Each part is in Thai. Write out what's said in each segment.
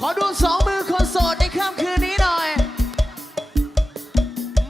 ขอดูสองมือคนโสดในค่ำคืนนี้หน่อย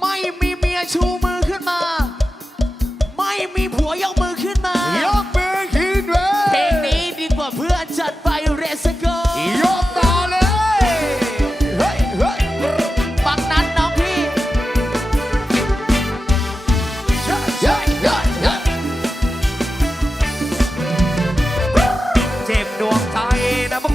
ไม่มีเมียชูมือ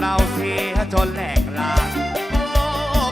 เราเสียจนแหลกลาโอ้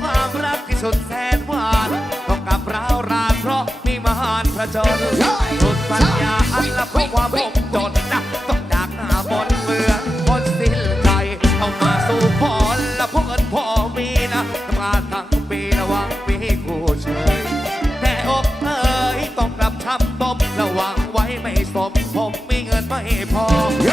ความรักที่สุดแสนหวานต้องกลับร้าวรานเพราะมีมหานพระจนสุดปัญญาอันละของความผมจนนะ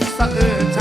ชื่อ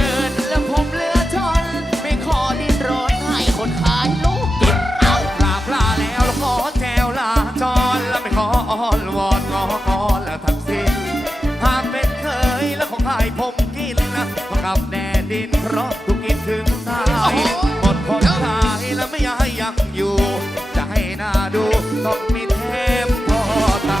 ดูต้องมีเทมพอตา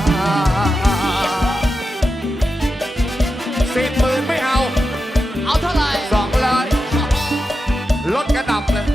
สิบหมื่นไม่เอา เอาเท่าไหร่สองร้อยลดกระดับเลย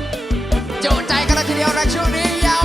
โจใจกันเลยทีเดียวนะช่วงนี้ยาว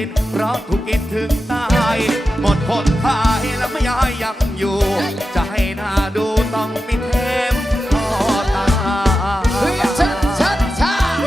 แดดดินเพราะถูกกินถึงตาย หมดคนพายแล้วไม่ย้ายยังอยู่ จะให้หน้าดูต้องมีเทมพอตาเฮ้ยชัดชัดชัด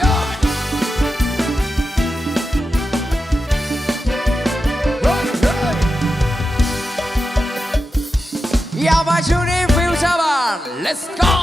ยอดเฮ้ยเฮ้ยยาวมาช่วงนี้ฟิวชาบาน let's go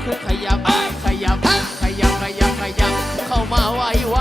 สนุกลุกขึ้นขยับ ขยับ ขยับ ขยับ ขยับ เข้ามาไวไว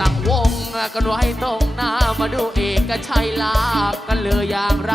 ตั้งวงกันไว้ตรงหน้ามาดูเอกชัยลาบกันเลยอย่างไร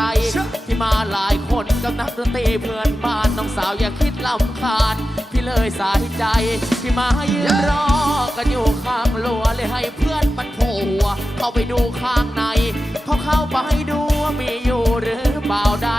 พี่มาหลายคนกับนักดนตรีเพื่อนบ้านน้องสาวอย่าคิดลำคาญพี่เลยสายใจพี่มายืนรอกันอยู่ข้างรั้วเลยให้เพื่อนมันโผล่หัวเข้าไปดูข้างในพอเข้าไปดูว่ามีอยู่หรือเปล่าได้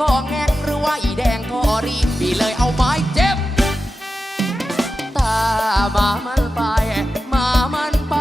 ก็แงงหรือว่าอีแดงก็รีบพี่เลยเอาไม้เจ็บ ตามามันไป มามันไป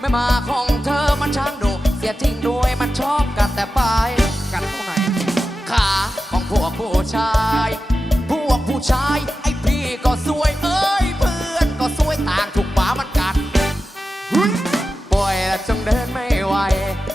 ไม่มาของเธอมันช่างดุเสียจริงด้วยมันชอบกัดแต่ปลายกัดตรงไหนขาของพวกผู้ชาย พวกผู้ชาย ไอพี่ก็สวยเอ้ยเพื่อนก็สวยต่างถูกหมามันกัดป่วยแล้วจงเดินไม่ไหว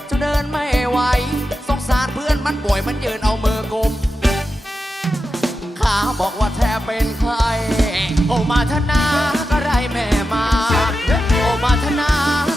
จงเดินไม่ไหวสงสารเพื่อนมันป่วยมันยืนเอามือ บอกว่าแทบเป็นใคร โอมาธนาก็ไรแม่มา โอมาธนา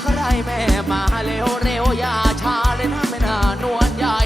ก็ไรแม่มาเร็วเร็วอย่าช้าเลยนะไม่นานวลใหญ่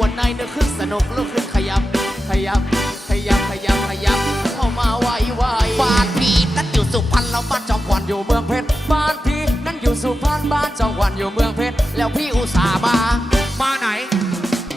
วันไหนนึกขึ้นสนุกลุกขึ้นขยับ ขยับ ขยับ ขยับ ขยับ เข้ามาไวไวบ้านพี่นัดอยู่สุพรแล้วบ้านจอมควันอยู่เมืองเพชร บ้านพี่นั้นอยู่สุพรรณบ้านจอมควันอยู่เมืองเพชร แล้วพี่อุตส่าห์มา มาไหน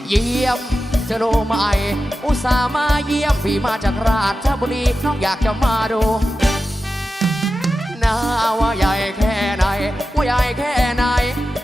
เยี่ยม จะรู้ไหมอุตส่าห์มาเยี่ยมพี่มาจากราชบุรีน้องอยากจะมาดูนาว่าใหญ่แค่ไหน ว่าใหญ่แค่ไหน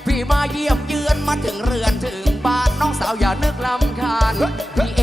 พี่มาเยี่ยมเยือนมาถึงเรือนถึงบ้านน้องสาวอย่านึกลำคาญพี่เอ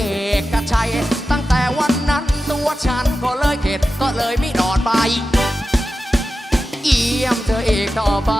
กชัย ตั้งแต่วันนั้นตัวฉันก็เลยเข็ดก็เลยไม่ดอดไป เยี่ยมเธอเอกต่อไป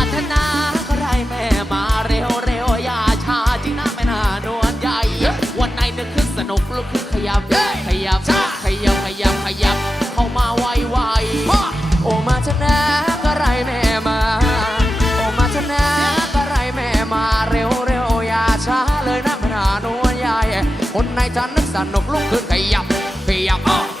คนในฉันนึกสนุกลุกขึ้นขยับขยับอ้อ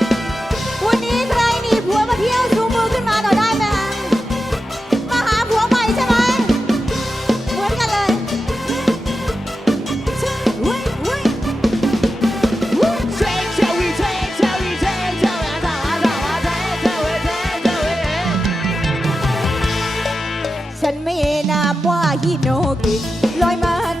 นามว่าฮิโนกิลอยมา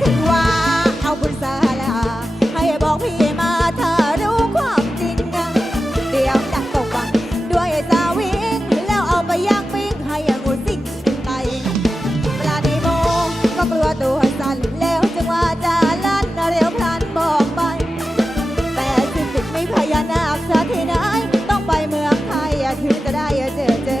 อย่าถึก็ได้เจอเจอ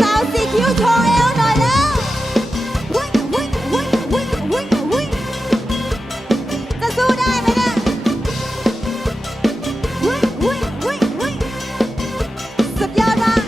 สาวๆสีคิ้วโชว์เอวหน่อยแล้วจะสู้ได้ไหมเนี่ยสุดยอดมาก